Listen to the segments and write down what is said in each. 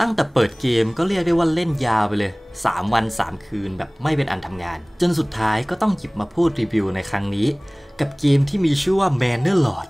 ตั้งแต่เปิดเกมก็เรียกได้ว่าเล่นยาวไปเลย 3 วัน 3 คืนแบบไม่เป็นอันทำงาน จนสุดท้ายก็ต้องหยิบมาพูดรีวิวในครั้งนี้ กับเกมที่มีชื่อว่า Manor Lord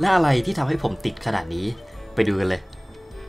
และอะไรที่ทำให้ผมติดขนาดนี้ไปดูกันเลย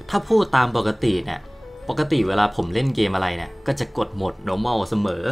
ถ้าพูดตามปกติเนี่ยปกติเวลาผมเล่นเกมอะไรเนี่ยก็จะกดโหมด normal เสมอ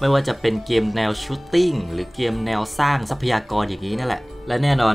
ไม่ว่าจะเป็นเกมแนวชูตติ้งหรือเกมแนวสร้างทรัพยากรอย่างนี้นั่นแหละ และแน่นอน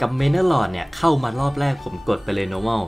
กับ Manor Lord เนี่ยเข้ามารอบแรกผมกดไปเลย normal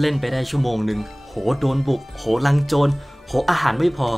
เล่นไปได้ชั่วโมงหนึ่งโหโดนบุก โหลังโจร โหอาหารไม่พอ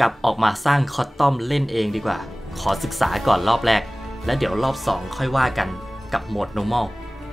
กลับออกมาสร้างคอตตอมเล่นเองดีกว่า ขอศึกษาก่อนรอบแรก และเดี๋ยวรอบ 2 ค่อยว่ากันกับโหมด normal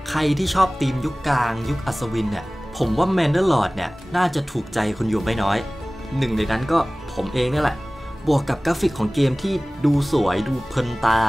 ใครที่ชอบธีมยุคกลาง ยุคอัศวินเนี่ย ผมว่า m a n d a l o r d เนี่ย น่าจะถูกใจคุณอยู่ไม่น้อย หนึ่งในนั้นก็ผมเองนี่แหละ บวกกับกราฟิกของเกมที่ดูสวยดูเพลินตา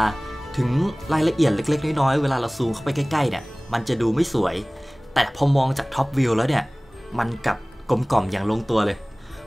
ถึงรายละเอียดเล็ก ๆ น้อยๆเวลาเราซูมเข้าไปใกล้ๆเนี่ยมันจะดูไม่สวย แต่พอมองจากท็อปวิวแล้วเนี่ย มันกับกลมกล่อมอย่างลงตัวเลย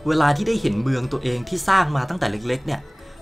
เวลาที่ได้เห็นเมืองตัวเองที่สร้างมาตั้งแต่เล็กๆ เนี่ย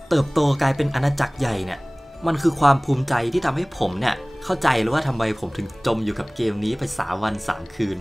เติบโตกลายเป็นอาณาจักรใหญ่เนี่ย มันคือความภูมิใจที่ทำให้ผมเนี่ย เข้าใจเลยว่าทำไมผมถึงจมอยู่กับเกมนี้ไปสามวันสามคืน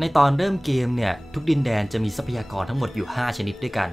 ในตอนเริ่มเกมเนี่ย ทุกดินแดนจะมีทรัพยากรทั้งหมดอยู่ 5 ชนิดด้วยกัน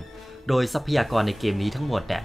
โดยทรัพยากรในเกมนี้ทั้งหมดเนี่ย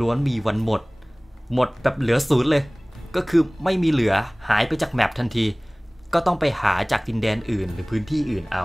ล้วนมีวันหมด หมดแบบเหลือศูนย์เลย ก็คือไม่มีเหลือหายไปจากแมปทันที ก็ต้องไปหาจากดินแดนอื่นหรือพื้นที่อื่นเอา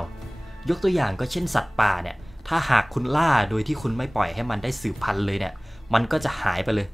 ยกตัวอย่างก็เช่นสัตว์ป่าเนี่ย ถ้าหากคุณล่าโดยที่คุณไม่ปล่อยให้มันได้สืบพันธุ์เลยเนี่ย มันก็จะหายไปเลย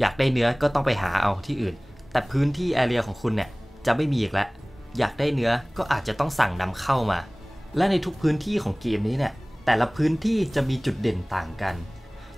อยากได้เนื้อก็ต้องไปหาเอาที่อื่น แต่พื้นที่แอเรียของคุณเนี่ยจะไม่มีอีกแล้ว อยากได้เนื้อก็อาจจะต้องสั่งนำเข้ามา และในทุกพื้นที่ของเกมนี้เนี่ยแต่ละพื้นที่จะมีจุดเด่นต่างกัน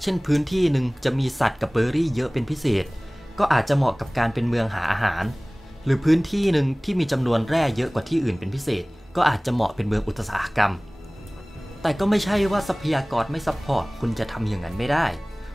เช่นพื้นที่หนึ่งจะมีสัตว์กับเบอร์รี่เยอะเป็นพิเศษ ก็อาจจะเหมาะกับการเป็นเมืองหาอาหาร หรือพื้นที่หนึ่งที่มีจำนวนแร่เยอะกว่าที่อื่นเป็นพิเศษ ก็อาจจะเหมาะเป็นเมืองอุตสาหกรรม แต่ก็ไม่ใช่ว่าทรัพยากรไม่ support คุณจะทำอย่างนั้นไม่ได้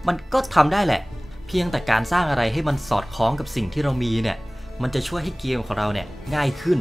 มันก็ทำได้แหละ เพียงแต่การสร้างอะไรให้มันสอดคล้องกับสิ่งที่เรามีเนี่ยมันจะช่วยให้เกมของเราเนี่ยง่ายขึ้น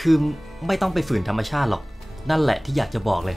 คือไม่ต้องไปฝืนธรรมชาติหรอก นั่นแหละที่อยากจะบอกเลย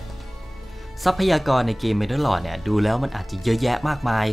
ทรัพยากรในเกม m e d a l o r d เนี่ยดูแล้วมันอาจจะเยอะแยะมากมาย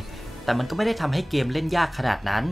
แต่มันก็ไม่ได้ทำให้เกมเล่นยากขนาดนั้น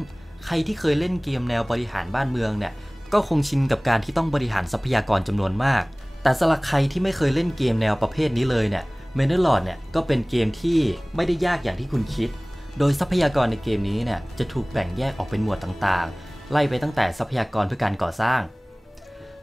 ใครที่เคยเล่นเกมแนวบริหารบ้านเมืองเนี่ย ก็คงชินกับการที่ต้องบริหารทรัพยากรจำนวนมาก แต่สำหรับใครที่ไม่เคยเล่นเกมแนวประเภทนี้เลยเนี่ย m e d a l o r d เนี่ยก็เป็นเกมที่ไม่ได้ยากอย่างที่คุณคิด โดยทรัพยากรในเกมนี้เนี่ยจะถูกแบ่งแยกออกเป็นหมวดต่างๆ ไล่ไปตั้งแต่ทรัพยากรเพื่อการก่อสร้าง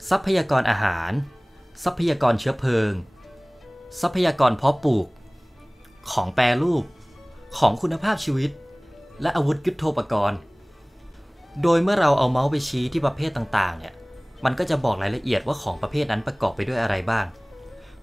ทรัพยากรอาหาร ทรัพยากรเชื้อเพลิง ทรัพยากรเพาะปลูก ของแปรรูป ของคุณภาพชีวิต และอาวุธยุทโธปกรณ์ โดยเมื่อเราเอาเมาส์ไปชี้ที่ประเภทต่างๆ เนี่ย มันก็จะบอกรายละเอียดว่าของประเภทนั้นประกอบไปด้วยอะไรบ้าง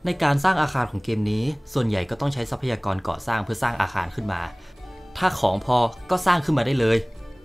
ในการสร้างอาคารของเกมนี้ ส่วนใหญ่ก็ต้องใช้ทรัพยากรก่อสร้างเพื่อสร้างอาคารขึ้นมา ถ้าของพอก็สร้างขึ้นมาได้เลย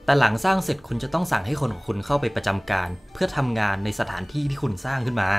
แต่หลังสร้างเสร็จคุณจะต้องสั่งให้คนของคุณเข้าไปประจำการ เพื่อทำงานในสถานที่ที่คุณสร้างขึ้นมา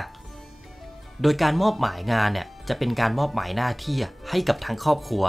โดยการมอบหมายงานเนี่ยจะเป็นการมอบหมายหน้าที่ให้กับทั้งครอบครัว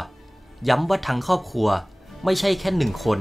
ย้ำว่าทั้งครอบครัวไม่ใช่แค่หนึ่งคน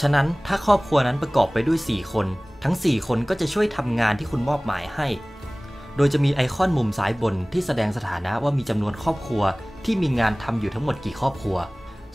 ฉะนั้นถ้าครอบครัวนั้นประกอบไปด้วย 4 คน ทั้ง 4 คนก็จะช่วยทำงานที่คุณมอบหมายให้ โดยจะมีไอคอนมุมซ้ายบนที่แสดงสถานะว่ามีจำนวนครอบครัวที่มีงานทำอยู่ทั้งหมดกี่ครอบครัว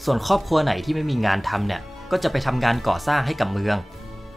ส่วนครอบครัวไหนที่ไม่มีงานทำเนี่ยก็จะไปทำงานก่อสร้างให้กับเมือง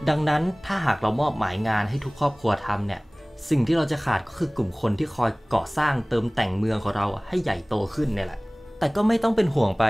ดังนั้นถ้าหากเรามอบหมายงานให้ทุกครอบครัวทำเนี่ยสิ่งที่เราจะขาดก็คือกลุ่มคนที่คอยก่อสร้างเติมแต่งเมืองของเราให้ใหญ่โตขึ้นเนี่ยแหละ แต่ก็ไม่ต้องเป็นห่วงไป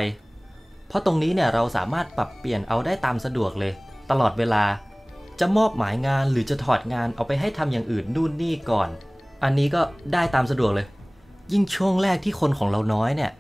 เพราะตรงนี้เนี่ยเราสามารถปรับเปลี่ยนเอาได้ตามสะดวกเลย ตลอดเวลา จะมอบหมายงานหรือจะถอดงานเอาไปให้ทำอย่างอื่นนู่นนี่ก่อน อันนี้ก็ได้ตามสะดวกเลย ยิ่งช่วงแรกที่คนของเราน้อยเนี่ย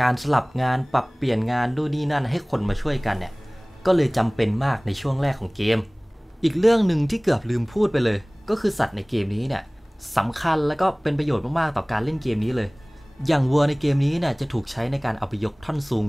การสลับงานปรับเปลี่ยนงานนู่นนี่นั่นให้คนมาช่วยกันเนี่ย ก็เลยจำเป็นมากในช่วงแรกของเกม อีกเรื่องหนึ่งที่เกือบลืมพูดไปเลย ก็คือสัตว์ในเกมนี้เนี่ยสำคัญและก็เป็นประโยชน์มากๆต่อการเล่นเกมนี้เลย อย่างวัวในเกมนี้เนี่ยจะถูกใช้ในการเอาไปยกท่อนซุง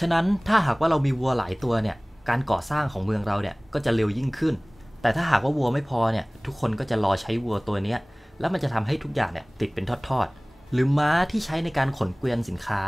ฉะนั้นถ้าหากว่าเรามีวัวหลายตัวเนี่ยการก่อสร้างของเมืองเราเนี่ยก็จะเร็วยิ่งขึ้น แต่ถ้าหากว่าวัวไม่พอเนี่ยทุกคนก็จะรอใช้วัวตัวนี้แล้วมันจะทำให้ทุกอย่างเนี่ยติดเป็นทอดๆหรือม้าที่ใช้ในการขนเกวียนสินค้า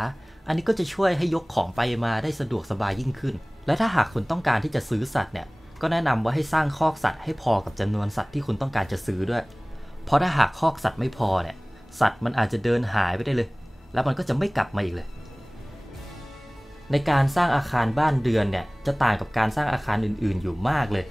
อันนี้ก็จะช่วยให้ยกของไปมาได้สะดวกสบายยิ่งขึ้น และถ้าหากคุณต้องการที่จะซื้อสัตว์เนี่ยก็แนะนำว่าให้สร้างคอกสัตว์ให้พอกับจำนวนสัตว์ที่คุณต้องการจะซื้อด้วย เพราะถ้าหากคอกสัตว์ไม่พอเนี่ยสัตว์มันอาจจะเดินหายไปได้เลย แล้วมันก็จะไม่กลับมาอีกเลย ในการสร้างอาคารบ้านเรือนเนี่ยจะต่างกับการสร้างอาคารอื่นๆ อยู่มากเลย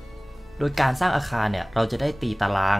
โดยการสร้างอาคารเนี่ยเราจะได้ตีตาราง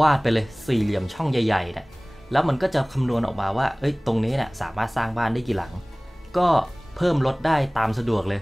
วาดไปเลยสี่เหลี่ยมช่องใหญ่ๆเนี่ยแล้วมันก็จะคำนวณออกมาว่า เอ้ย ตรงนี้เนี่ยสามารถสร้างบ้านได้กี่หลัง ก็เพิ่มลดได้ตามสะดวกเลย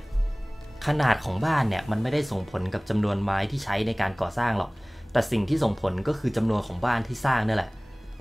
ขนาดของบ้านเนี่ยมันไม่ได้ส่งผลกับจำนวนไม้ที่ใช้ในการก่อสร้างหรอก แต่สิ่งที่ส่งผลก็คือจำนวนของบ้านที่สร้างนี่แหละ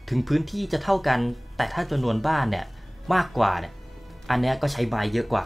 ถึงพื้นที่จะเท่ากัน แต่ถ้าจำนวนบ้านเนี่ยมากกว่าเนี่ย อันนี้ก็ใช้ไม้เยอะกว่า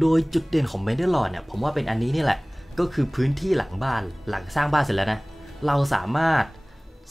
โดยจุดเด่นของ Manor Lords เนี่ยผมว่าเป็นอันนี้นี่แหละ ก็คือพื้นที่หลังบ้านหลังสร้างบ้านเสร็จแล้วนะ เราสามารถ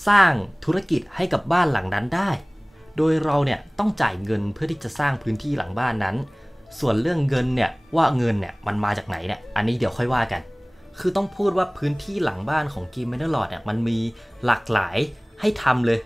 สร้างธุรกิจให้กับบ้านหลังนั้นได้ โดยเราเนี่ยต้องจ่ายเงินเพื่อที่จะสร้างพื้นที่หลังบ้านนั้น ส่วนเรื่องเงินเนี่ยว่าเงินเนี่ยมันมาจากไหนเนี่ยอันนี้เดี๋ยวค่อยว่ากัน คือต้องพูดว่าพื้นที่หลังบ้านของเกม Manor Lords เนี่ยมันมีหลากหลายให้ทำเลย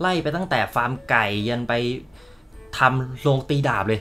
ไล่ไปตั้งแต่ฟาร์มไก่ยันไปทำโรงตีดาบเลย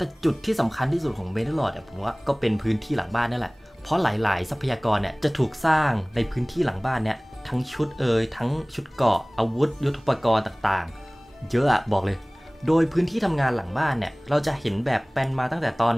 แต่จุดที่สำคัญที่สุดของเมเดอร์ลอดเนี่ยผมว่าก็เป็นพื้นที่หลังบ้านนั่นแหละ เพราะหลาย ๆ ทรัพยากรเนี่ยจะถูกสร้างในพื้นที่หลังบ้านเนี่ยทั้งชุดเอ่ยทั้งชุดเกาะอาวุธ ยุทโธปกรณ์ต่างๆ เยอะอะบอกเลย โดยพื้นที่ทำงานหลังบ้านเนี่ยเราจะเห็นแบบแปลนมาตั้งแต่ตอน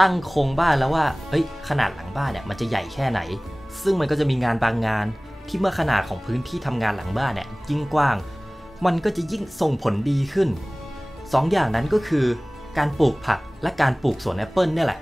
ตั้งโครงบ้านแล้วว่าเฮ้ยขนาดหลังบ้านเนี่ยมันจะใหญ่แค่ไหน ซึ่งมันก็จะมีงานบางงาน ที่เมื่อขนาดของพื้นที่ทำงานหลังบ้านเนี่ยยิ่งกว้าง มันก็จะยิ่งส่งผลดีขึ้นสองอย่างนั้นก็คือ การปลูกผักและการปลูกสวนแอปเปิลเนี่ยแหละ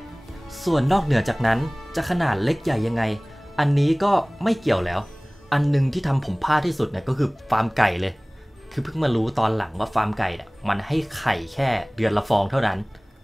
ส่วนนอกเหนือจากนั้นจะขนาดเล็กใหญ่ยังไง อันนี้ก็ไม่เกี่ยวแล้ว อันหนึ่งที่ทำผมพลาดที่สุดเนี่ยก็คือฟาร์มไก่เลย คือเพิ่งมารู้ตอนหลังว่าฟาร์มไก่เนี่ยมันให้ไข่แค่เดือนละฟองเท่านั้น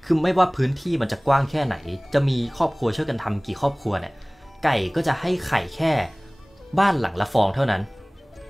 คือไม่ว่าพื้นที่มันจะกว้างแค่ไหน จะมีครอบครัวช่วยกันทำกี่ครอบครัวเนี่ย ไก่ก็จะให้ไข่แค่ บ้านหลังละฟองเท่านั้น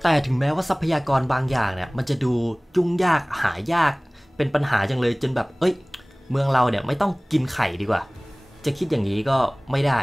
แต่ถึงแม้ว่าทรัพยากรบางอย่างเนี่ยมันจะดูยุ่งยากหายากเป็นปัญหาจังเลยจนแบบ เอ้ย เมืองเราเนี่ยไม่ต้องกินไข่ดีกว่า จะคิดอย่างนี้ก็ไม่ได้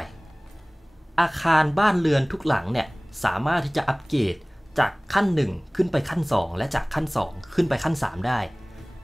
อาคารบ้านเรือนทุกหลังเนี่ยสามารถที่จะอัปเกรดจากขั้น 1 ขึ้นไปขั้น 2 และจากขั้น 2 ขึ้นไปขั้น 3 ได้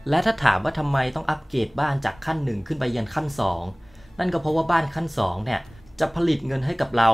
และถ้าถามว่าทำไมต้องอัปเกรดบ้านจากขั้น 1 ขึ้นไปยันขั้น 2 นั่นก็เพราะว่าบ้านขั้น2เนี่ยจะผลิตเงินให้กับเรา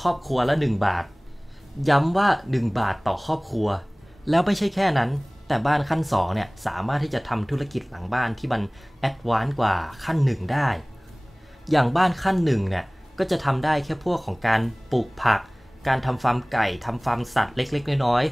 ครอบครัวละ 1 บาท ย้ำว่า 1 บาทต่อครอบครัว แล้วไม่ใช่แค่นั้น แต่บ้านขั้น2เนี่ยสามารถที่จะทำธุรกิจหลังบ้านที่มันแอดวานซ์กว่าขั้น 1 ได้ อย่างบ้านขั้น1เนี่ยก็จะทำได้แค่พวกของการปลูกผัก การทำฟาร์มไก่ทำฟาร์มสัตว์เล็ก ๆ น้อย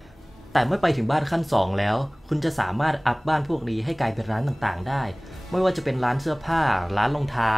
ๆ แต่เมื่อไปถึงบ้านขั้น 2 แล้ว คุณจะสามารถอัพบ้านพวกนี้ให้กลายเป็นร้านต่างๆ ได้ ไม่ว่าจะเป็นร้านเสื้อผ้า ร้านรองเท้า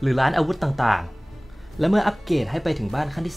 หรือร้านอาวุธต่างๆ และเมื่ออัปเกรดให้ไปถึงบ้านขั้นที่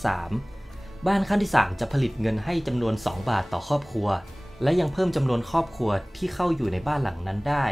3 บ้านขั้นที่ 3 จะผลิตเงินให้จำนวน 2 บาทต่อครอบครัว และยังเพิ่มจำนวนครอบครัวที่เข้าอยู่ในบ้านหลังนั้นได้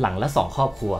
หลังละ2ครอบครัว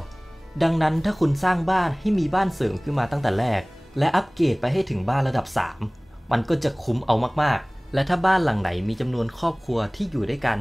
ดังนั้นถ้าคุณสร้างบ้านให้มีบ้านเสริมขึ้นมาตั้งแต่แรก และอัปเกรดไปให้ถึงบ้านระดับ 3 มันก็จะคุ้มเอามากๆ และถ้าบ้านหลังไหนมีจำนวนครอบครัวที่อยู่ด้วยกัน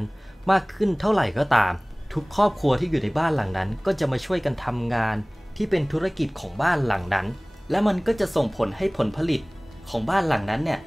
มากขึ้นเท่าไหร่ก็ตาม ทุกครอบครัวที่อยู่ในบ้านหลังนั้น ก็จะมาช่วยกันทำงาน ที่เป็นธุรกิจของบ้านหลังนั้น และมันก็จะส่งผลให้ผลผลิตของบ้านหลังนั้นเนี่ย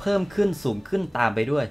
เพิ่มขึ้นสูงขึ้นตามไปด้วย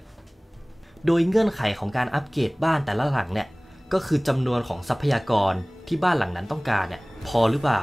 โดยเงื่อนไขของการอัปเกรดบ้านแต่ละหลังเนี่ยก็คือจำนวนของทรัพยากรที่บ้านหลังนั้นต้องการเนี่ยพอหรือเปล่า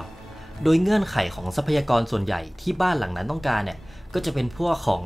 โดยเงื่อนไขของทรัพยากรส่วนใหญ่ที่บ้านหลังนั้นต้องการเนี่ยก็จะเป็นพวกของ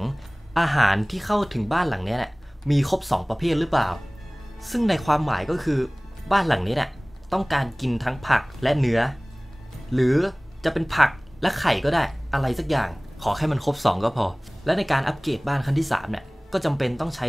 อาหารที่เข้าถึงบ้านหลังนี้เนี่ยมีครบ 2 ประเภทหรือเปล่า ซึ่งในความหมายก็คือบ้านหลังนี้เนี่ยต้องการกินทั้งผักและเนื้อ หรือจะเป็นผักและไข่ก็ได้อะไรสักอย่าง ขอแค่มันครบ 2 ก็พอ และในการอัปเกรดบ้านขั้นที่3เนี่ยก็จำเป็นต้องใช้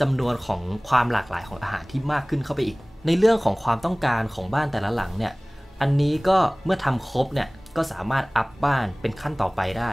จำนวนของความหลากหลายของอาหารที่มากขึ้นเข้าไปอีก ในเรื่องของความต้องการของบ้านแต่ละหลังเนี่ยอันนี้ก็เมื่อทำครบเนี่ยก็สามารถอัพบ้านเป็นขั้นต่อไปได้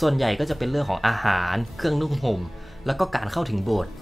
ส่วนใหญ่ก็จะเป็นเรื่องของอาหาร เครื่องนุ่งห่ม แล้วก็การเข้าถึงโบสถ์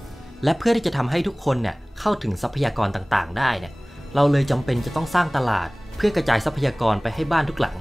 และเพื่อที่จะทำให้ทุกคนเนี่ยเข้าถึงทรัพยากรต่างๆ ได้เนี่ยเราเลยจำเป็นจะต้องสร้างตลาด เพื่อกระจายทรัพยากรไปให้บ้านทุกหลัง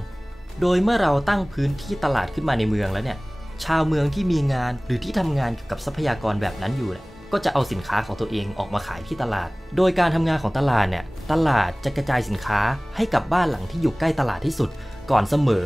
โดยเมื่อเราตั้งพื้นที่ตลาดขึ้นมาในเมืองแล้วเนี่ยชาวเมืองที่มีงานหรือที่ทำงานเกี่ยวกับทรัพยากรแบบนั้นอยู่เนี่ย ก็จะเอาสินค้าของตัวเองออกมาขายที่ตลาด โดยการทำงานของตลาดเนี่ยตลาดจะกระจายสินค้าให้กับบ้านหลังที่อยู่ใกล้ตลาดที่สุด ก่อนเสมอ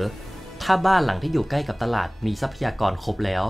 ถ้าบ้านหลังที่อยู่ใกล้กับตลาดมีทรัพยากรครบแล้ว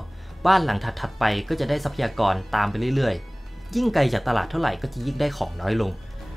บ้านหลังถัดๆไปก็จะได้ทรัพยากรตามไปเรื่อยๆ ยิ่งไกลจากตลาดเท่าไหร่ก็จะยิ่งได้ของน้อยลง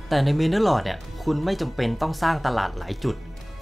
แต่ในเมเนอร์ลอดเนี่ยคุณไม่จำเป็นต้องสร้างตลาดหลายจุด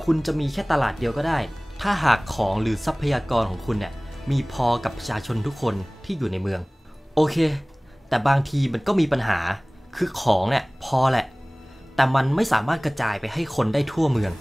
คุณจะมีแค่ตลาดเดียวก็ได้ ถ้าหากของหรือทรัพยากรของคุณเนี่ยมีพอกับประชาชนทุกคนที่อยู่ในเมือง โอเค แต่บางทีมันก็มีปัญหาคือของเนี่ยพอแหละ แต่มันไม่สามารถกระจายไปให้คนได้ทั่วเมือง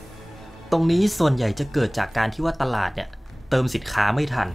ตรงนี้ส่วนใหญ่จะเกิดจากการที่ว่าตลาดเนี่ยเติมสินค้าไม่ทัน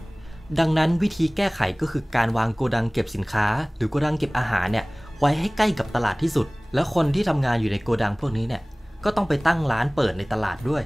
ดังนั้นวิธีแก้ไขก็คือการวางโกดังเก็บสินค้า หรือโกดังเก็บอาหารเนี่ยไว้ให้ใกล้กับตลาดที่สุด แล้วคนที่ทำงานอยู่ในโกดังพวกนี้เนี่ยก็ต้องไปตั้งร้านเปิดในตลาดด้วย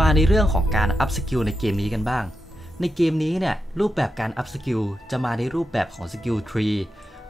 มาในเรื่องของการ up skill ในเกมนี้กันบ้าง ในเกมนี้เนี่ยรูปแบบการ up skill จะมาในรูปแบบของ skill tree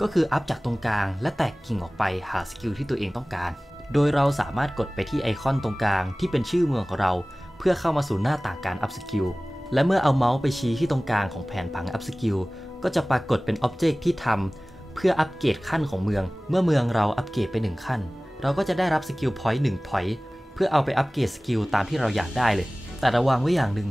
ก็คือ up จากตรงกลางและแตกกิ่งออกไปหา skill ที่ตัวเองต้องการ โดยเราสามารถกดไปที่ไอคอนตรงกลางที่เป็นชื่อเมืองของเรา เพื่อเข้ามาสู่หน้าต่างการ up skill และเมื่อเอาเมาส์ไปชี้ที่ตรงกลางของแผนผัง up skill ก็จะปรากฏเป็น object ที่ทำเพื่ออัปเกรดขั้นของเมือง เมื่อเมืองเราอัปเกรดไป 1 ขั้น เราก็จะได้รับ skill point หนึ่ง point เพื่อเอาไปอัปเกรด skill ตามที่เราอยากได้เลย แต่ระวังไว้อย่างหนึ่ง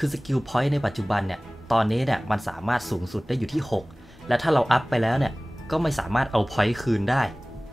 คือ skill point ในปัจจุบันเนี่ย ตอนนี้เนี่ยมันสามารถสูงสุดได้อยู่ที่ 6 และถ้าเรา up ไปแล้วเนี่ย ก็ไม่สามารถเอา point คืนได้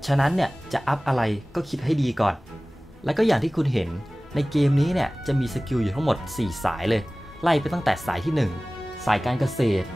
ฉะนั้นเนี่ยจะ up อะไรก็คิดให้ดีก่อน และก็อย่างที่คุณเห็นในเกมนี้เนี่ยจะมี skill อยู่ทั้งหมด 4 สายเลย ไล่ไปตั้งแต่สายที่ 1 สายการเกษตร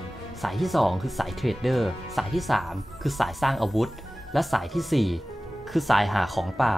สายที่ 2 คือสาย trader สายที่ 3 คือสายสร้างอาวุธ และสายที่ 4 คือสายหาของป่า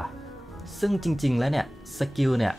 ซึ่งจริง ๆ แล้วเนี่ย skill เนี่ย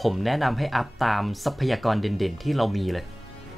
ผมแนะนำให้ up ตามทรัพยากรเด่นๆ ที่เรามีเลย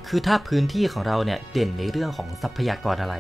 คือถ้าพื้นที่ของเราเนี่ยเด่นในเรื่องของทรัพยากรอะไร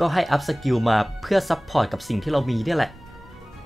ก็ให้ up skill มาเพื่อ support กับสิ่งที่เรามีเนี่ยแหละ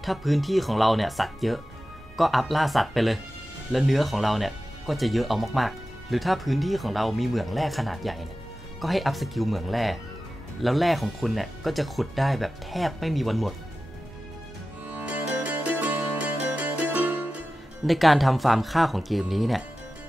ถ้าพื้นที่ของเราเนี่ยสัตว์เยอะ ก็ up ล่าสัตว์ไปเลย แล้วเนื้อของเราเนี่ยก็จะเยอะเอามากๆ หรือถ้าพื้นที่ของเรามีเหมืองแร่ขนาดใหญ่เนี่ย ก็ให้ up skill เหมืองแร่ แล้วแร่ของคุณเนี่ยก็จะขุดได้แบบแทบไม่มีวันหมด ในการทำฟาร์มข้าวของเกมนี้เนี่ย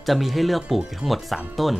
จะมีให้เลือกปลูกอยู่ทั้งหมด 3 ต้น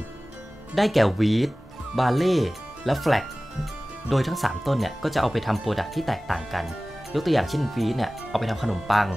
ได้แก่ wheat barley และ flax โดยทั้ง 3 ต้นเนี่ยก็จะเอาไปทำ product ที่แตกต่างกัน ยกตัวอย่างเช่น wheat เนี่ยเอาไปทำขนมปัง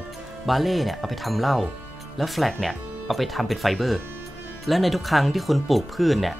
บาเล่เนี่ยเอาไปทำเหล้าแล้ว flax เนี่ยเอาไปทำเป็นไฟเบอร์ และในทุกครั้งที่คุณปลูกพืชเนี่ย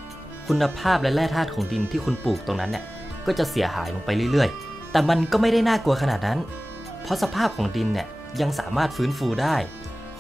คุณภาพและแร่ธาตุของดินที่คุณปลูกตรงนั้นเนี่ยก็จะเสียหายลงไปเรื่อยๆ แต่มันก็ไม่ได้น่ากลัวขนาดนั้น เพราะสภาพของดินเนี่ยยังสามารถฟื้นฟูได้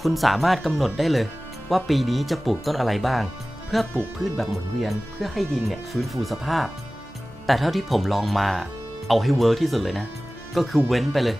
คุณสามารถกำหนดได้เลย ว่าปีนี้จะปลูกต้นอะไรบ้าง เพื่อปลูกพืชแบบหมุนเวียน เพื่อให้ดินเนี่ยฟื้นฟูสภาพ แต่เท่าที่ผมลองมาเอาให้เวิร์กที่สุดเลยนะ ก็คือเว้นไปเลย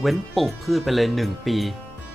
เว้นปลูกพืชไปเลย 1 ปี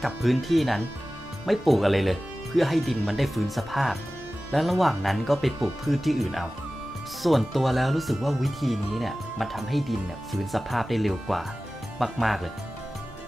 กับพื้นที่นั้น ไม่ปลูกอะไรเลย เพื่อให้ดินมันได้ฟื้นสภาพ และระหว่างนั้นก็ไปปลูกพืชที่อื่นเอา ส่วนตัวแล้วรู้สึกว่าวิธีนี้เนี่ยมันทำให้ดินเนี่ยฟื้นสภาพได้เร็วกว่ามากๆเลย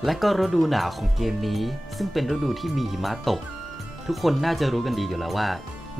และก็ฤดูหนาวของเกมนี้ ซึ่งเป็นฤดูที่มีหิมะตก ทุกคนน่าจะรู้กันดีอยู่แล้วว่า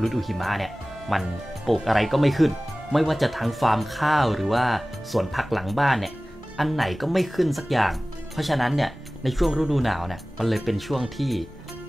ฤดูหิมะเนี่ยมันปลูกอะไรก็ไม่ขึ้น ไม่ว่าจะทั้งฟาร์มข้าวหรือว่าสวนผักหลังบ้านเนี่ยอันไหนก็ไม่ขึ้นสักอย่าง เพราะฉะนั้นเนี่ยในช่วงฤดูหนาวเนี่ยมันเลยเป็นช่วงที่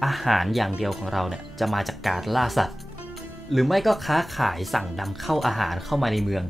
อาหารอย่างเดียวของเราเนี่ยจะมาจากการล่าสัตว์ หรือไม่ก็ค้าขายสั่งนำเข้าอาหารเข้ามาในเมือง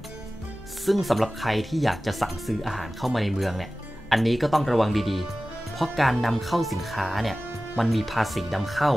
ซึ่งสำหรับใครที่อยากจะสั่งซื้ออาหารเข้ามาในเมืองเนี่ยอันนี้ก็ต้องระวังดีๆ เพราะการนำเข้าสินค้าเนี่ยมันมีภาษีนำเข้า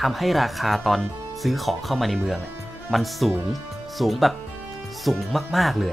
ทำให้ราคาตอนซื้อของเข้ามาในเมืองเนี่ยมันสูงสูงแบบสูงมาก ๆ เลย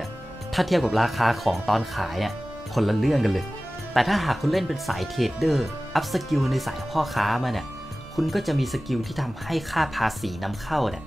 ถ้าเทียบกับราคาของตอนขายเนี่ยคนละเรื่องกันเลย แต่ถ้าหากคุณเล่นเป็นสาย trader up skill ในสายพ่อค้ามาเนี่ยคุณก็จะมี skill ที่ทำให้ค่าภาษีนำเข้าเนี่ย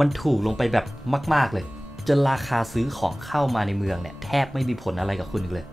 มันถูกลงไปแบบมาก ๆ เลย จนราคาซื้อของเข้ามาในเมืองเนี่ยแทบไม่มีผลอะไรกับคุณเลย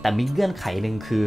แต่มีเงื่อนไขหนึ่งคือ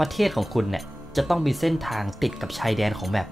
ประเทศของคุณเนี่ยจะต้องมีเส้นทางติดกับชายแดนของแมป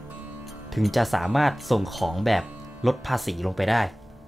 ถึงจะสามารถส่งของแบบลดภาษีลงไปได้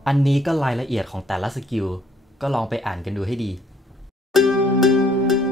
อันนี้ก็รายละเอียดของแต่ละสกิล ก็ลองไปอ่านกันดูให้ดี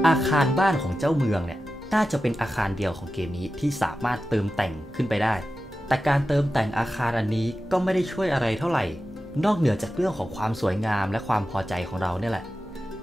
อาคารบ้านของเจ้าเมืองเนี่ยน่าจะเป็นอาคารเดียวของเกมนี้ที่สามารถเติมแต่งขึ้นไปได้ แต่การเติมแต่งอาคารอันนี้ก็ไม่ได้ช่วยอะไรเท่าไหร่ นอกเหนือจากเรื่องของความสวยงามและความพอใจของเราเนี่ยแหละ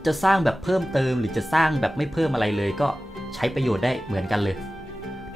จะสร้างแบบเพิ่มเติมหรือจะสร้างแบบไม่เพิ่มอะไรเลยก็ ใช้ประโยชน์ได้เหมือนกันเลย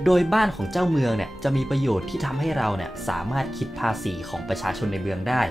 โดยบ้านของเจ้าเมืองเนี่ยจะมีประโยชน์ที่ทำให้เราเนี่ยสามารถคิดภาษีของประชาชนในเมืองได้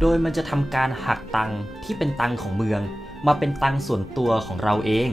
โดยมันจะทำการหักตังที่เป็นตังของเมือง มาเป็นตังส่วนตัวของเราเอง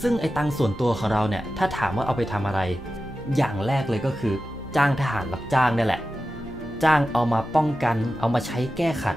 ซึ่งไอ้ตังส่วนตัวของเราเนี่ยถ้าถามว่าเอาไปทำอะไร อย่างแรกเลยก็คือ จ้างทหารรับจ้างนี่แหละ จ้างเอามาป้องกัน เอามาใช้แก้ขัด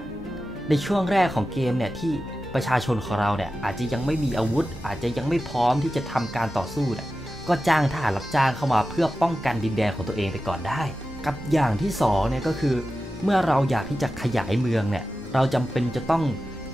ในช่วงแรกของเกมเนี่ยที่ ประชาชนของเราเนี่ยอาจจะยังไม่มีอาวุธ อาจจะยังไม่พร้อมที่จะทำการต่อสู้เนี่ยก็จ้างทหารรับจ้างเข้ามาเพื่อป้องกันดินแดนของตัวเองไปก่อนได้ กับอย่างที่สองเนี่ยก็คือเมื่อเราอยากที่จะขยายเมืองเนี่ยเราจำเป็นจะต้อง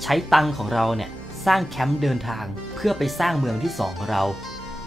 ใช้ตังของเราเนี่ยสร้างแคมป์เดินทางเพื่อไปสร้างเมืองที่สองของเรา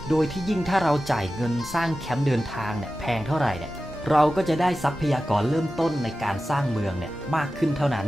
โดยที่ยิ่งถ้าเราจ่ายเงินสร้างแคมป์เดินทางเนี่ยแพงเท่าไหร่เนี่ยเราก็จะได้ทรัพยากรเริ่มต้นในการสร้างเมืองเนี่ยมากขึ้นเท่านั้น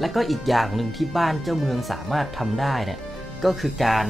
และก็อีกอย่างหนึ่งที่บ้านเจ้าเมืองสามารถทำได้เนี่ยก็คือการ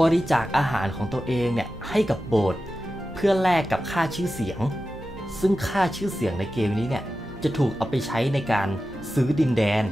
บริจาคอาหารของตัวเองเนี่ยให้กับโบสถ์เพื่อแลกกับค่าชื่อเสียง ซึ่งค่าชื่อเสียงในเกมนี้เนี่ยจะถูกเอาไปใช้ในการซื้อดินแดน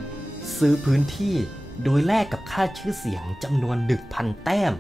ซื้อพื้นที่โดยแลกกับค่าชื่อเสียงจำนวน 1,000 แต้ม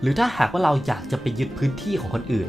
หรือถ้าหากว่าเราอยากจะไปยึดพื้นที่ของคนอื่น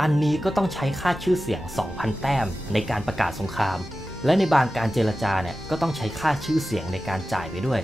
อันนี้ก็ต้องใช้ค่าชื่อเสียง 2,000 แต้มในการประกาศสงคราม และในบางการเจรจาเนี่ยก็ต้องใช้ค่าชื่อเสียงในการจ่ายไปด้วย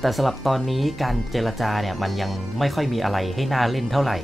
แต่สำหรับตอนนี้การเจรจาเนี่ยมันยังไม่ค่อยมีอะไรให้น่าเล่นเท่าไหร่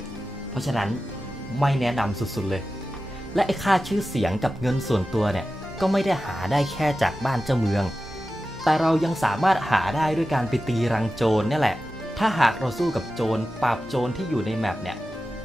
เพราะฉะนั้นไม่แนะนำสุดๆเลย และไอ้ค่าชื่อเสียงกับเงินส่วนตัวเนี่ยก็ไม่ได้หาได้แค่จากบ้านเจ้าเมือง แต่เรายังสามารถหาได้ด้วยการไปตีรังโจรนี่แหละ ถ้าหากเราสู้กับโจรปราบโจรที่อยู่ใน map เนี่ย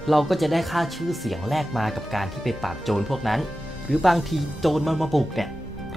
เราก็จะได้ค่าชื่อเสียงแลกมากับการที่ไปปราบโจรพวกนั้น หรือบางทีโจรมันมาบุกเนี่ย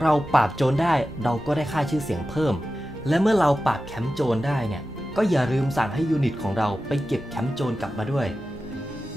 เราปราบโจรได้เราก็ได้ค่าชื่อเสียงเพิ่ม และเมื่อเราปราบแคมป์โจรได้เนี่ยก็อย่าลืมสั่งให้ unit ของเราไปเก็บแคมป์โจรกลับมาด้วย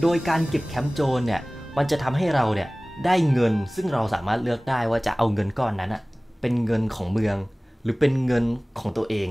โดยการเก็บแคมป์โจรเนี่ยมันจะทำให้เราเนี่ยได้เงินซึ่งเราสามารถเลือกได้ว่าจะเอาเงินก้อนนั้นอะเป็นเงินของเมือง หรือเป็นเงินของตัวเอง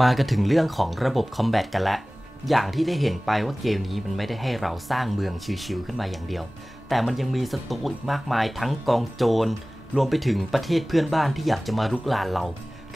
มากันถึงเรื่องของระบบคอมแบทกันละ อย่างที่ได้เห็นไปว่าเกมนี้มันไม่ได้ให้เราสร้างเมืองชิวๆขึ้นมาอย่างเดียว แต่มันยังมีศัตรูอีกมากมายทั้งกองโจร รวมไปถึงประเทศเพื่อนบ้านที่อยากจะมารุกรานเรา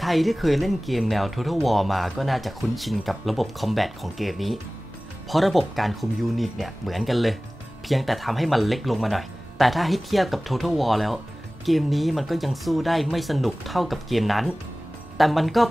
ใครที่เคยเล่นเกมแนว Total War มาก็น่าจะคุ้นชินกับระบบ combat ของเกมนี้ เพราะระบบการคุม unit เนี่ยเหมือนกันเลย เพียงแต่ทำให้มันเล็กลงมาหน่อย แต่ถ้าให้เทียบกับ Total War แล้ว เกมนี้มันก็ยังสู้ได้ไม่สนุกเท่ากับเกมนั้น แต่มันก็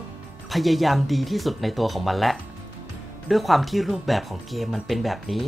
พยายามดีที่สุดในตัวของมันและ ด้วยความที่รูปแบบของเกมมันเป็นแบบนี้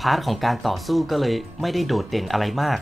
part ของการต่อสู้ก็เลยไม่ได้โดดเด่นอะไรมาก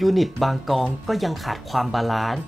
unit บางกองก็ยังขาดความ balance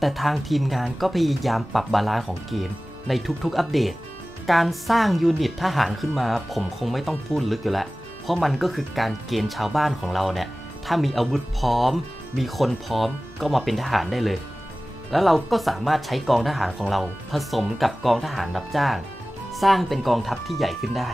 แต่ทางทีมงานก็พยายามปรับ balance ของเกมในทุกๆอัปเดต การสร้าง unit ทหารขึ้นมาผมคงไม่ต้องพูดลึกอยู่แล้ว เพราะมันก็คือการเกณฑ์ชาวบ้านของเราเนี่ย ถ้ามีอาวุธพร้อม มีคนพร้อมก็มาเป็นทหารได้เลย แล้วเราก็สามารถใช้กองทหารของเราผสมกับกองทหารรับจ้าง สร้างเป็นกองทัพที่ใหญ่ขึ้นได้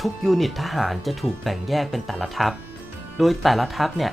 ทุก unit ทหารจะถูกแบ่งแยกเป็นแต่ละทัพ โดยแต่ละทัพเนี่ย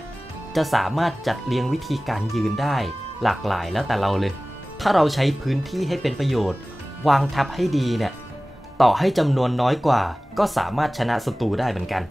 จะสามารถจัดเรียงวิธีการยืนได้หลากหลายแล้วแต่เราเลย ถ้าเราใช้พื้นที่ให้เป็นประโยชน์ วางทัพให้ดีเนี่ยต่อให้จำนวนน้อยกว่า ก็สามารถชนะศัตรูได้เหมือนกัน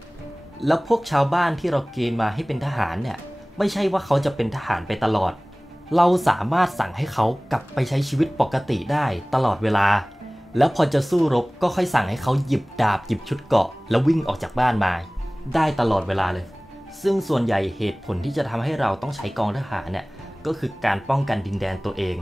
แล้วพวกชาวบ้านที่เราเกณฑ์มาให้เป็นทหารเนี่ยไม่ใช่ว่าเขาจะเป็นทหารไปตลอด เราสามารถสั่งให้เขากลับไปใช้ชีวิตปกติได้ตลอดเวลา แล้วพอจะสู้รบก็ค่อยสั่งให้เขาหยิบดาบหยิบชุดเกาะ แล้ววิ่งออกจากบ้านมา ได้ตลอดเวลาเลย ซึ่งส่วนใหญ่เหตุผลที่จะทำให้เราต้องใช้กองทหารเนี่ยก็คือการป้องกันดินแดนตัวเอง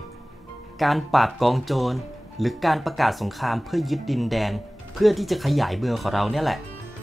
การปราบกองโจร หรือการประกาศสงครามเพื่อยึดดินแดน เพื่อที่จะขยายเมืองของเราเนี่ยแหละ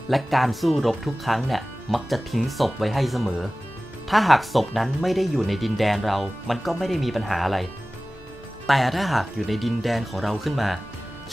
และการสู้รบทุกครั้งเนี่ยมักจะทิ้งศพไว้ให้เสมอ ถ้าหากศพนั้นไม่ได้อยู่ในดินแดนเรา มันก็ไม่ได้มีปัญหาอะไร แต่ถ้าหากอยู่ในดินแดนของเราขึ้นมา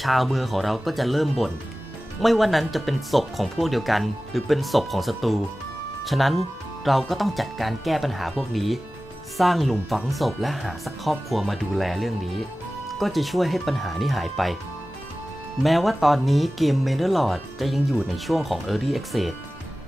ชาวเมืองของเราก็จะเริ่มบ่น ไม่ว่านั้นจะเป็นศพของพวกเดียวกัน หรือเป็นศพของศัตรู ฉะนั้นเราก็ต้องจัดการแก้ปัญหาพวกนี้ สร้างหลุมฝังศพและหาสักครอบครัวมาดูแลเรื่องนี้ ก็จะช่วยให้ปัญหานี้หายไป แม้ว่าตอนนี้เกม m e n o l o r d จะยังอยู่ในช่วงของ Early Access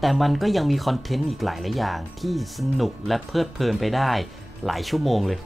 แต่มันก็ยังมีคอนเทนต์อีกหลายหลายอย่างที่สนุกและเพลิดเพลินไปได้หลายชั่วโมงเลย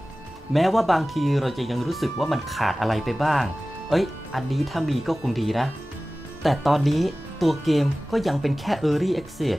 แม้ว่าบางทีเราจะยังรู้สึกว่ามันขาดอะไรไปบ้าง เอ้ย อันนี้ถ้ามีก็คงดีนะ แต่ตอนนี้ตัวเกมก็ยังเป็นแค่ Early Access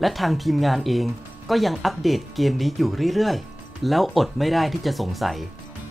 และทางทีมงานเองก็ยังอัปเดตเกมนี้อยู่เรื่อยๆ แล้วอดไม่ได้ที่จะสงสัย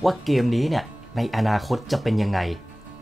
ว่าเกมนี้เนี่ยในอนาคตจะเป็นยังไง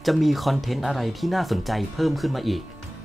จะมีคอนเทนต์อะไรที่น่าสนใจเพิ่มขึ้นมาอีก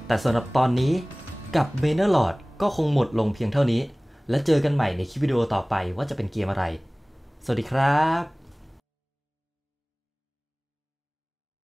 แต่สำหรับตอนนี้กับ b a n n e r l o r d ก็คงหมดลงเพียงเท่านี้ และเจอกันใหม่ในคลิปวิดีโอต่อไปว่าจะเป็นเกมอะไร สวัสดีครับ